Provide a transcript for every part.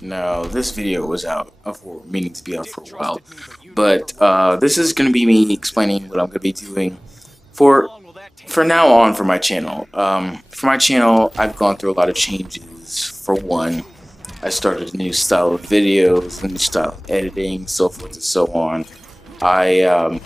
Now, this video was out for meaning to be out for a while, but uh, this is going to be me explaining what I'm going to be doing for for now on for my channel. Um, for my channel, I've gone through a lot of changes. For one, I started a new style of videos, a new style of editing, so forth and so on. I um,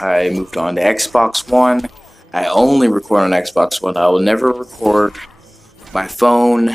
I moved on to Xbox One. I only record on Xbox One. I will never record my phone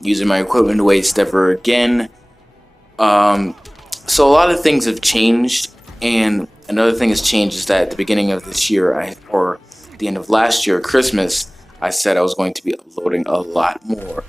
using my equipment waste ever again. Um, so a lot of things have changed, and another thing has changed is that at the beginning of this year, I or the end of last year, Christmas, I said I was going to be uploading a lot more.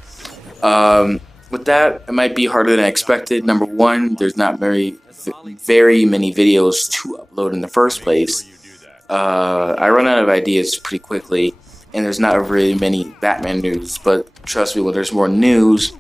Um, with that, it might be harder than I expected. Number one, there's not very, very many videos to upload in the first place. Uh, I run out of ideas pretty quickly, and there's not really many Batman news. But trust me, when there's more news,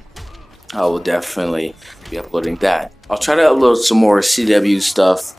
I will definitely be uploading that. I'll try to upload some more CW stuff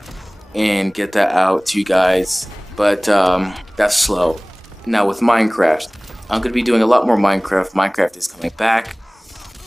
and get that out to you guys, but um, that's slow. Now with Minecraft, I'm going to be doing a lot more Minecraft. Minecraft is coming back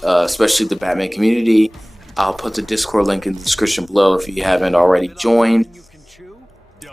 uh, especially the Batman community. I'll put the Discord link in the description below if you haven't already joined.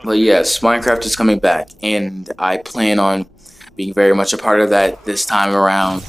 But yes, Minecraft is coming back, and I plan on being very much a part of that this time around.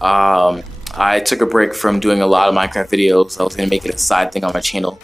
Um, I took a break from doing a lot of Minecraft videos. I was going to make it a side thing on my channel.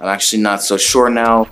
I'm actually not so sure now.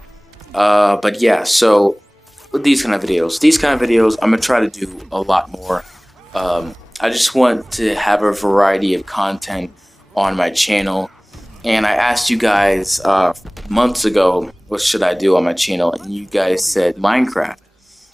Uh, but yeah, so with these kind of videos, these kind of videos, I'm going to try to do a lot more. Um, I just want to have a variety of content on my channel. And I asked you guys uh, months ago, what should I do on my channel? And you guys said Minecraft,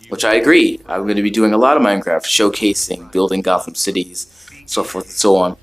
which I agree. I'm going to be doing a lot of Minecraft, showcasing, building Gotham cities, so forth and so on.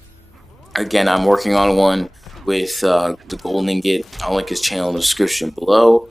Again, I'm working on one with uh, the Golden Ingot. I'll link his channel in the description below.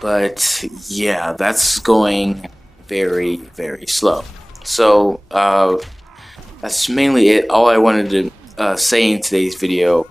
But yeah, that's going very, very slow. So, uh, that's mainly it. All I wanted to uh, say in today's video.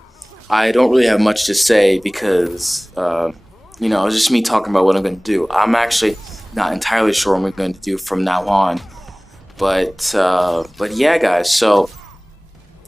I don't really have much to say because, uh, you know, it's just me talking about what I'm going to do. I'm actually not entirely sure what we're going to do from now on. But, uh, but yeah, guys. So,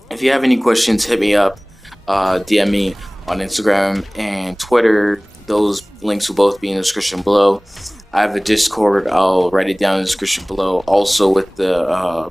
if you have any questions, hit me up. Uh, DM me on Instagram and Twitter. Those links will both be in the description below. I have a Discord. I'll write it down in the description below. Also with the uh,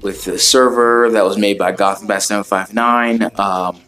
with the server that was made by GothamBat759. Um,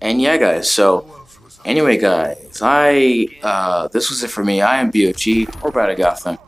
and yeah, guys, so Anyway, guys, I uh, this was it for me. I am BOG. We're of Gotham.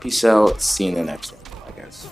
Peace out. See you in the next one. I guys.